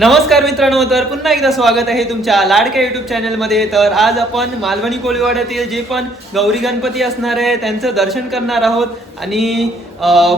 नमस्कार मित्रांनो तर पुन्हा एकदा स्वागत आहे तुमच्या लाडक्या युट्यूब चॅनलमध्ये तर आज आपण मालवणी कोळीवाड्यातील जे पण गौरी गणपती असणार आहे त्यांचं दर्शन करणार आहोत. आणि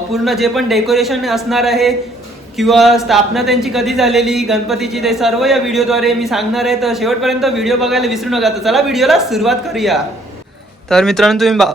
पूर्ण जे पण डेकोरेशन असणार आहे किंवा स्थापना त्यांची कधी झालेली गणपतीची ते सर्व या व्हिडिओद्वारे मी सांगणार आहे. तर शेवटपर्यंत व्हिडिओ बघायला विसरू नका. तर चला व्हिडिओला सुरुवात करूया. तर मित्रांनो तुम्ही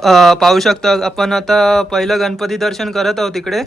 पाहू शकता आपण आता पहिलं गणपती दर्शन करत आहोत तिकडे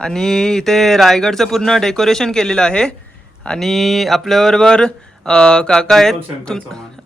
आणि इथे रायगडचं पूर्ण डेकोरेशन केलेलं आहे. आणि आपल्याबरोबर काका आहेत तुम.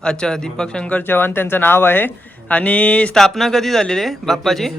अच्छा दीपक शंकर चव्हाण त्यांचं नाव आहे. आणि स्थापना कधी झालेली आहे बाप्पाची? आहे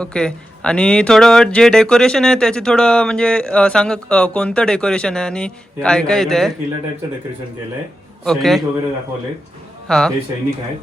ओके. आणि थोडं जे डेकोरेशन आहे त्याचे थोडं म्हणजे सांगा कोणतं डेकोरेशन आहे आणि हे काय काय किल्ला टाईपचं डेकोरेशन केलंय. ओके. वगैरे दाखवले हा. सैनिक आहेत.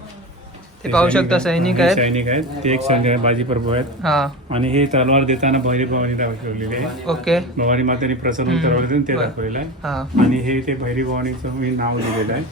ते पाहू शकता सैनिक आहेत. सैनिक आहेत. ते एक आहे बाजी प्रभू आहेत. हा. आणि हे तलवार देताना भैरी भवानी दाखवलेली आहे. ओके. भवानी मातेने प्रसरून करवले ते दाखवलेलं आहे. हा. आणि हे ते भैरी भवानीचं मी नाव दिलेलं आहे.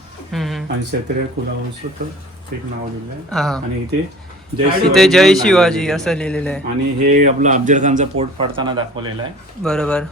आणि क्षत्रिय कुलावंशाचं एक नाव दिलेलं आहे. हा. आणि इथे जय इथे जय शिवाजी असं लिहिलेलं आहे. आणि हे आपलं अफजल खानचा पोट फाडताना दाखवलेलं आहे. बरोबर.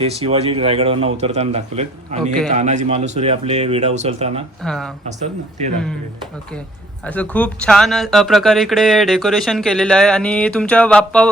हे शिवाजी रायगडवरनं उतरताना दाखवलेत. आणि. तानाजी मालुसरे आपले विडा उचलताना असतात ना ते दाखवलेले हम्म, ओके. असं खूप छान प्रकारे इकडे डेकोरेशन केलेलं आहे. आणि तुमच्या बाप्पा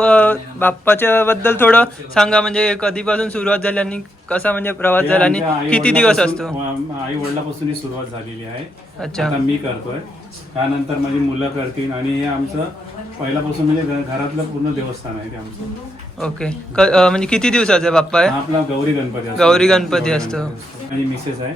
बाप्पाच्या बद्दल थोडं सांगा. म्हणजे कधीपासून सुरुवात झाली आणि कसा म्हणजे प्रवास झाला आणि किती दिवस असतो? आई वडिलापासून ही सुरुवात झालेली आहे. अच्छा. मी करतोय. त्यानंतर माझी मुलं करतील. आणि हे आमचं पहिल्यापासून म्हणजे घरातलं पूर्ण देवस्थान आहे ते आमचं. ओके. म्हणजे किती दिवसाचा बाप्पा आहे? हा आपला गौरी गणपती असतो. गौरी गणपती असतो. आणि मिसेस आहे.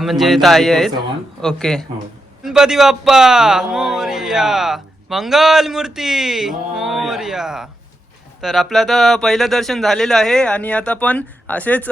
म्हणजे ताई आहेत. ओके. हो. गणपती बाप्पा मोर्या मंगल मूर्ती मोर्या तर आपलं आता पहिलं दर्शन झालेलं आहे आणि आता पण असेच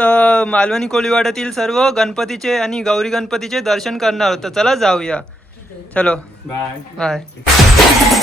मालवणी कोळीवाड्यातील सर्व गणपतीचे आणि गौरी गणपतीचे दर्शन करणार तर चला जाऊया. चलो. बाय. बाय.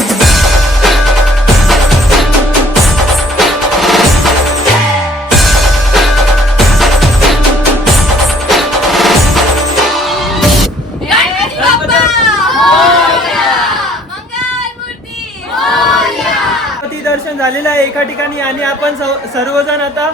झालेलं आहे एका ठिकाणी आणि आपण सर्वजण आता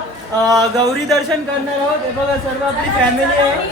गौरी दर्शन करणार आहोत. हे बघा सर्व आपली फॅमिली आहे.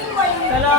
चला.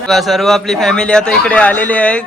बघा, सर्व आपली फॅमिली आता इकडे आलेली आहे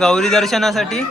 गौरी दर्शनासाठी.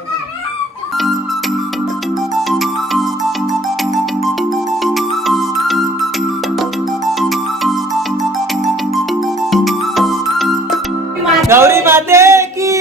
गौरी माते की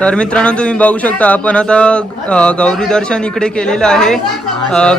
तर मित्रांनो तुम्ही बघू शकता आपण आता गौरी दर्शन इकडे केलेलं आहे.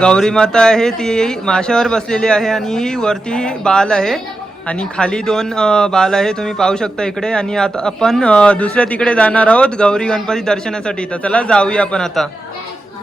गौरी माता आहे ती माशावर बसलेली आहे आणि वरती बाल आहे. आणि खाली दोन बाल आहे तुम्ही पाहू शकता इकडे. आणि आता आपण दुसऱ्या तिकडे जाणार आहोत गौरी गणपती दर्शनासाठी. तर चला जाऊया आपण आता.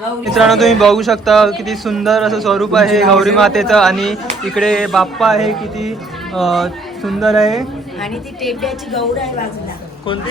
मित्रांनो तुम्ही बघू शकता किती सुंदर असं स्वरूप आहे गौरी मातेचं. आणि इकडे बाप्पा आहे किती सुंदर आहे. आणि ती टेब्याची गौर आहे बाजूला. कोणती?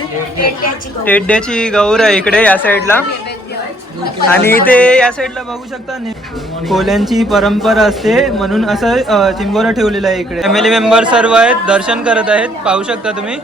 टेड्याची गौर आहे इकडे या साईडला. आणि इथे या साईडला बघू शकता ने- कोल्यांची परंपरा असते म्हणून असं चिंबोरा ठेवलेला आहे इकडे. फॅमिली मेंबर सर्व आहेत दर्शन करत आहेत पाहू शकता तुम्ही.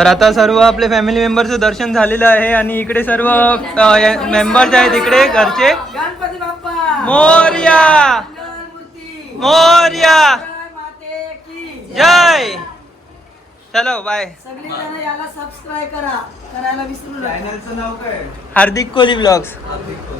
तर आता सर्व आपले फॅमिली मेंबरचं दर्शन झालेलं आहे आणि इकडे सर्व मेंबर्स आहेत इकडे घरचे. गणपती बाप्पा! मोर्या! मूर्ती मोर्या! जय चलो bye Hardik Kohli blogs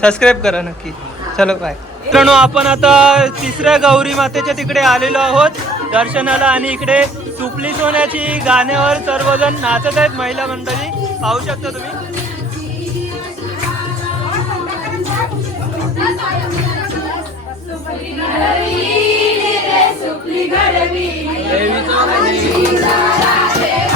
subscribe करा नक्की. चलो बाय मित्रांनो आपण आता तिसऱ्या गौरी मातेच्या तिकडे आलेलो आहोत. दर्शनाला आणि इकडे सुपली सोन्याची गाण्यावर सर्वजण नाचत आहेत महिला मंडळी. पाहू शकता तुम्ही.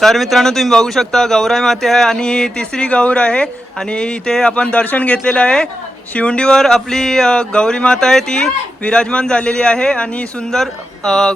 तर मित्रांनो तुम्ही बघू शकता गौराई माते आहे आणि तिसरी गौर आहे. आणि इथे आपण दर्शन घेतलेलं आहे. शिवंडीवर आपली गौरी माता आहे ती विराजमान झालेली आहे. आणि सुंदर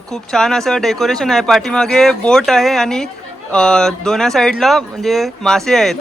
खूप छान असं डेकोरेशन आहे. पाठीमागे बोट आहे आणि दोन्या दोन्ही साईडला म्हणजे मासे आहेत.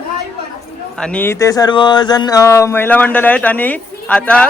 आणि इथे सर्वजण महिला मंडळ आहेत. आणि आता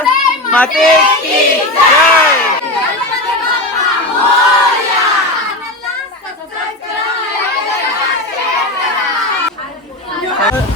माते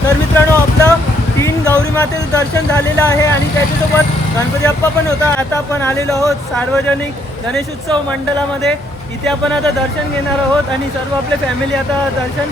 तर मित्रांनो आपलं तीन गौरी मातेचं दर्शन झालेलं आहे आणि त्याच्यासोबत गणपती बाप्पा पण होता. आता आपण आलेलो आहोत सार्वजनिक गणेशोत्सव मंडळामध्ये. इथे आपण आता दर्शन घेणार आहोत आणि सर्व आपले फॅमिली आता दर्शन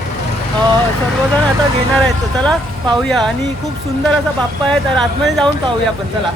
सर्वजण आता घेणार आहेत. तर चला पाहूया. आणि खूप सुंदर असा बाप्पा आहे तर आतमध्ये जाऊन पाहूया आपण. चला.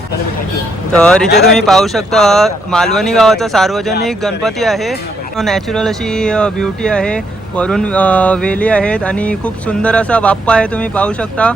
तर इथे तुम्ही पाहू शकता मालवणी गावाचा सार्वजनिक गणपती आहे. नॅचरल अशी ब्युटी आहे. वरून वेली आहेत आणि खूप सुंदर असा बाप्पा आहे तुम्ही पाहू शकता.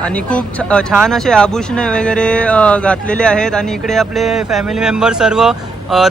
आणि खूप छ- छान असे आभूषणे वगैरे घातलेले आहेत आणि इकडे आपले फॅमिली मेंबर सर्व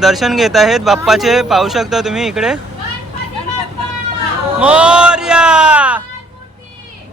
दर्शन घेत आहेत. बाप्पाचे पाहू शकता तुम्ही इकडे. मोर्या!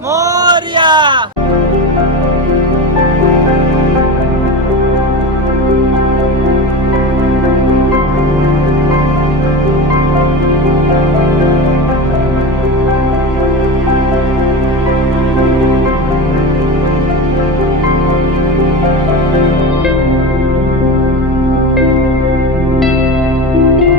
मोर्या!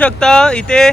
शकता. इथे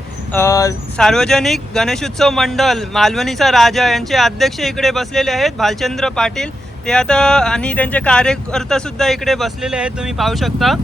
सार्वजनिक गणेशोत्सव मंडळ मालवणीचा राजा यांचे अध्यक्ष इकडे बसलेले आहेत. भालचंद्र पाटील ते आता आणि त्यांचे कार्यकर्ता सुद्धा इकडे बसलेले आहेत. तुम्ही पाहू शकता.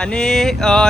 आणि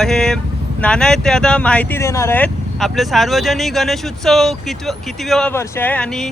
हे नाना आहेत ते आता माहिती देणार आहेत. आपले सार्वजनिक गणेशोत्सव किती किती वर्ष आहे आणि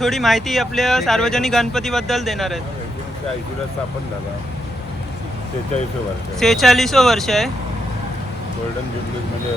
थोडी माहिती आपल्या सार्वजनिक गणपतीबद्दल देणार आहेत. सेहेचाळीस वर्ष आहे. गोल्डन जुबली म्हणजे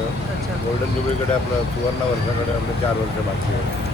गोल्डन जुबलीकडे आपलं सुवर्ण वर्षाकडे आपलं चार वर्ष बाकी आहे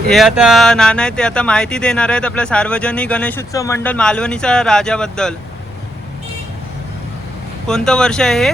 हे आता नाना आहेत ते आता माहिती देणार आहेत आपल्या सार्वजनिक गणेशोत्सव मंडळ मालवणीचा राजाबद्दल. कोणतं वर्ष आहे हे?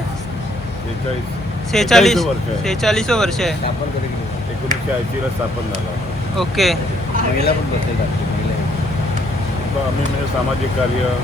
सेहेचाळीस. सेहेचाळीस. वर्ष आहे. सेहेचाळीसवं वर्ष आहे. एकोणीसशे ऐंशीला स्थापन झाला. ओके. आता आम्ही म्हणजे सामाजिक कार्य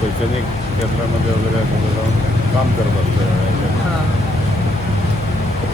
शैक्षणिक क्षेत्रामध्ये वगैरे असं काम करत असतो.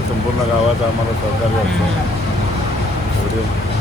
संपूर्ण गावात आम्हाला सहकार्य असतं.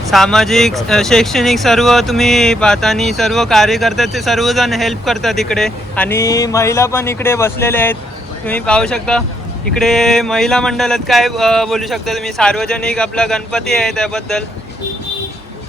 सामाजिक शैक्षणिक सर्व तुम्ही पाहता आणि सर्व कार्यकर्त्याचे सर्वजण हेल्प करतात इकडे. आणि महिला पण इकडे बसलेले आहेत. तुम्ही पाहू शकता. इकडे महिला मंडळात काय बोलू शकता तुम्ही? सार्वजनिक आपला गणपती आहे त्याबद्दल.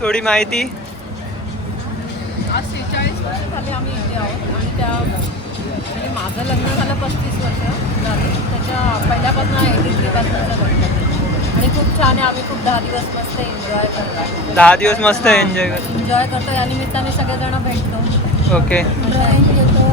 थोडी माहिती. पहिल्यापासून एटी थ्रीपासूनचा गणपती आणि खूप छान आहे आम्ही खूप दहा दिवस मस्त एन्जॉय करतो दहा दिवस मस्त एन्जॉय कर एन्जॉय करतो या निमित्ताने सगळेजण भेटतो. ओके. ड्रॉइंग घेतो.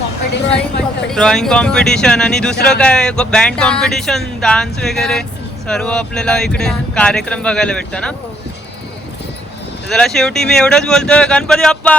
कॉम्पिटिशन ड्रॉइंग कॉम्पिटिशन आणि दुसरं काय? बँड कॉम्पिटिशन डान्स वगैरे. सर्व आपल्याला इकडे कार्यक्रम बघायला भेटतं ना? तर जरा शेवटी मी एवढंच बोलतोय. गणपती बाप्पा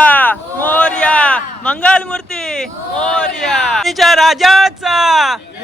मोर्या मंगल मूर्ती मोर्या. तिच्या राजाचा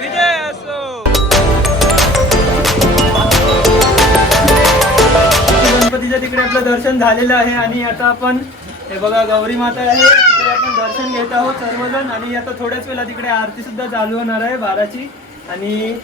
विजय असो. गणपतीच्या तिकडे आपलं दर्शन झालेलं आहे आणि आता आपण हे बघा गौरी माता आहे. तिकडे आपण दर्शन घेत आहोत सर्वजण आणि आता थोड्याच वेळा तिकडे आरती सुद्धा चालू होणार आहे बाराची. आणि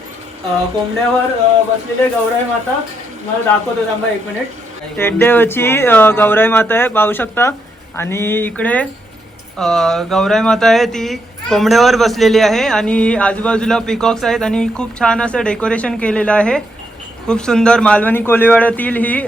कोंबड्यावर बसलेले गौराई माता. मला दाखवतो थांबा एक मिनिट. टेड्डेवरची अं, गौराई माता आहे पाहू शकता. आणि इकडे गौराई माता आहे ती कोंबड्यावर बसलेली आहे आणि आजूबाजूला पिकॉक्स आहेत आणि खूप छान असं डेकोरेशन केलेलं आहे. खूप सुंदर मालवणी कोलीवाड्यातील ही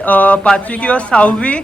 पाचवी किंवा सहावी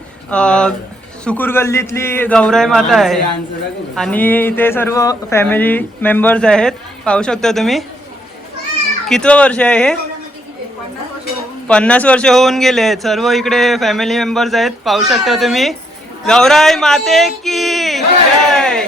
सुकुर गल्लीतली गौराई माता आहे. आणि इथे सर्व फॅमिली मेंबर्स आहेत. पाहू शकता तुम्ही. कितवं वर्ष आहे हे? पन्नास वर्ष होऊन गेले. सर्व इकडे फॅमिली मेंबर्स आहेत. पाहू शकता तुम्ही. गौराई माते की जय.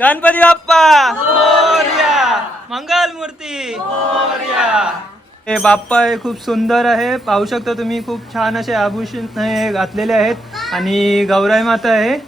गणपती बाप्पा. मंगल मूर्ती हे बाप्पा हे खूप सुंदर आहे. पाहू शकता तुम्ही खूप छान असे आभूषण हे घातलेले आहेत. आणि गौराई माता आहे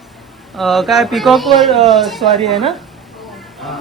काय पिकॉकवर स्वारी आहे ना?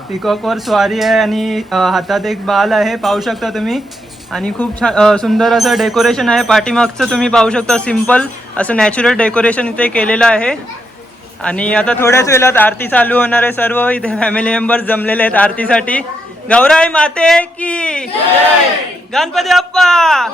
पिकॉकवर स्वारी आहे आणि हातात एक बाल आहे. पाहू शकता तुम्ही. आणि खूप छान सुंदर असं डेकोरेशन आहे. पाठीमागचं तुम्ही पाहू शकता सिंपल असं नॅचरल डेकोरेशन इथे केलेलं आहे. आणि आता थोड्याच वेळात आरती चालू होणार आहे. सर्व इथे फॅमिली मेंबर्स जमलेले आहेत आरतीसाठी. गौराई माते की गणपती बाप्पा!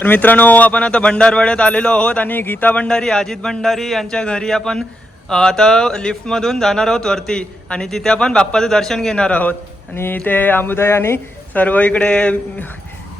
तर मित्रांनो आपण आता भंडारवाड्यात आलेलो आहोत आणि गीता भंडारी अजित भंडारी यांच्या घरी आपण आता लिफ्टमधून जाणार आहोत वरती आणि तिथे आपण बाप्पाचं दर्शन घेणार आहोत. आणि इथे अमुदय आणि सर्व इकडे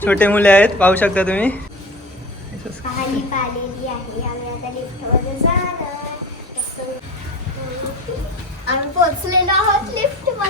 छोटे मुले आहेत पाहू शकता तुम्ही.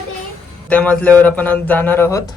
आहे. त्या मजल्यावर आपण आज जाणार आहोत.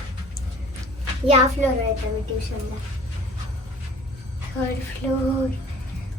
या आम्ही ट्युशनला थर्ड फ्लोअर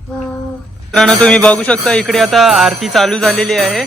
वाव मित्रांनो तुम्ही बघू शकता इकडे आता आरती चालू झालेली आहे.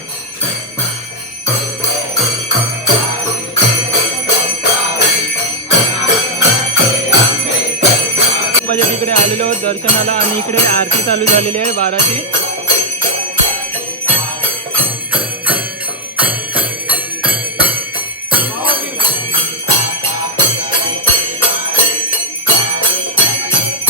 म्हणजे तिकडे आलेलो दर्शनाला आणि इकडे आरती चालू झालेली आहे बाराची.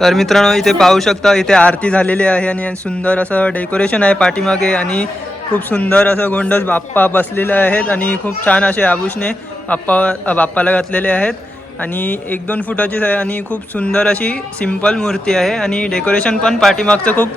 तर मित्रांनो इथे पाहू शकता इथे आरती झालेली आहे आणि सुंदर असं डेकोरेशन आहे पाठीमागे आणि खूप सुंदर असं गोंडस बाप्पा बसलेले आहेत आणि खूप छान असे आभूषणे बाप्पा बाप्पाला घातलेले आहेत. आणि एक दोन फुटाचीच आहे आणि खूप सुंदर अशी सिंपल मूर्ती आहे आणि डेकोरेशन पण पाठीमागचं खूप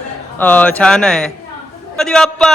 छान आहे. कधी बाप्पा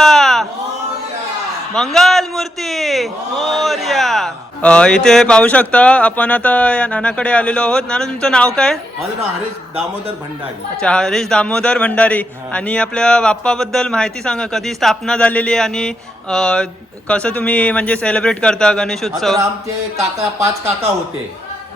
मंगल मूर्ती मोर्या इथे पाहू शकता आपण आता या नानाकडे आलेलो आहोत. नाना तुमचं नाव काय? माझं नाव हरीश दामोदर भंडारी. अच्छा हरीश दामोदर भंडारी. आणि आपल्या बाप्पाबद्दल माहिती सांगा कधी स्थापना झालेली आहे आणि अ, कसं तुम्ही म्हणजे सेलिब्रेट करता गणेशोत्सव? आता आमचे काका पाच काका होते.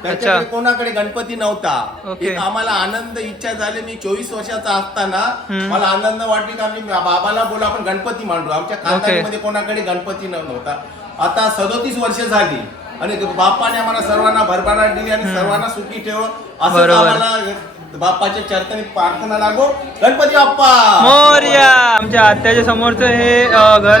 त्यांच्याकडे कोणाकडे गणपती नव्हता. एक आम्हाला आनंद इच्छा झाली. मी चोवीस वर्षाचा असताना मला आनंद वाटली की आम्ही बाबाला बोला आपण गणपती मांडू. आमच्या खानदानीमध्ये कोणाकडे गणपती नव्हता. आता सदोतीस वर्ष झाली. आणि बाप्पाने आम्हाला सर्वांना भरभराट दिली आणि सर्वांना सुखी ठेव असं बरोबर. आम्हाला बाप्पाच्या चरतनी प्रार्थना लागो. गणपती बाप्पा! मोर्या! आमच्या आत्याच्या समोरचं हे अ, घर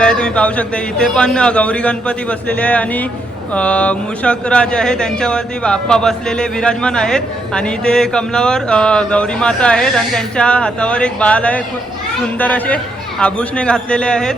आहे तुम्ही पाहू शकता. इथे पण अ, गौरी गणपती बसलेले आहे आणि मूषकराज आहे त्यांच्यावरती बाप्पा बसलेले विराजमान आहेत आणि इथे कमलावर गौरी माता आहेत आणि त्यांच्या हातावर एक बाल आहे खूप सुंदर असे आभूषणे घातलेले आहेत.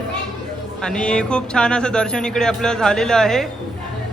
आणि खूप छान असं दर्शन इकडे आपलं झालेलं आहे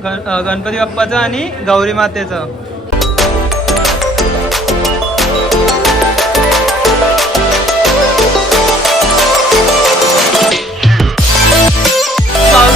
गण गणपती बाप्पाचं आणि गौरी मातेचं.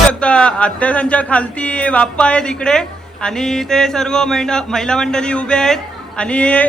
शकता अत्यासांच्या खालती बाप्पा आहेत इकडे. आणि ते सर्व महिला महिला मंडळी उभे आहेत. आणि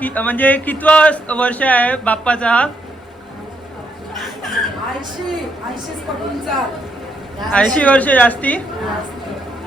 कि- म्हणजे कितवा वर्ष आहे बाप्पाचा हा? ऐंशी वर्ष जास्ती.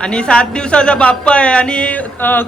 आणि सात दिवसाचा बाप्पा आहे. आणि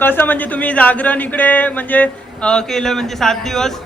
कसं म्हणजे तुम्ही जागरण इकडे म्हणजे केलं म्हणजे सात दिवस?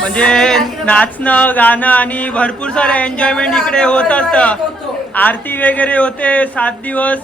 म्हणजे नाचणं गाणं आणि भरपूर सारं एन्जॉयमेंट इकडे होत असतं. आरती वगैरे होते सात दिवस.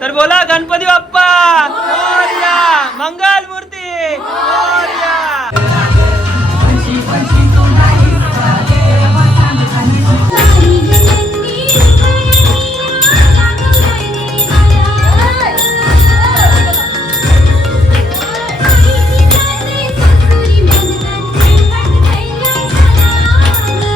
तर बोला गणपती बाप्पा! मंगल मूर्ती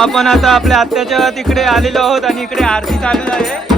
आपण आता आपल्या आत्याच्या तिकडे आलेलो आहोत आणि इकडे आरती चालू झाली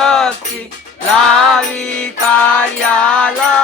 शक्ती लावी कार्याला.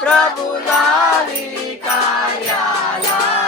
प्रभु लावी कार्याला.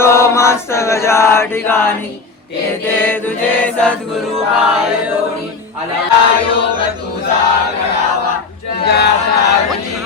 तो मस्त गजा ठिकाणी ते ते तुझे सद्गुरु आयोनी आला योग तुझा घडावा तुझ्या हाताची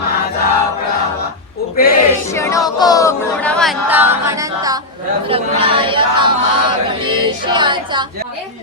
माझा पळावा उपेश नको गुणवंता अनंता.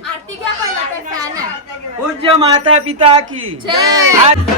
आरती घ्या पूज्य माता पिता की. जय.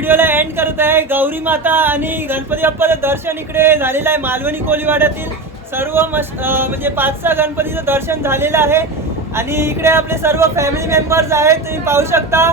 व्हिडिओला एंड करत आहे. गौरी माता आणि गणपती बाप्पाचं दर्शन इकडे झालेलं आहे. मालवणी कोलीवाड्यातील सर्व मस म्हणजे पाच सहा गणपतीचं दर्शन झालेलं आहे. आणि इकडे आपले सर्व फॅमिली मेंबर्स आहेत. तुम्ही पाहू शकता.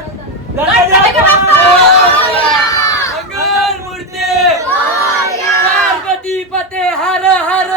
हर हर!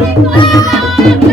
你过来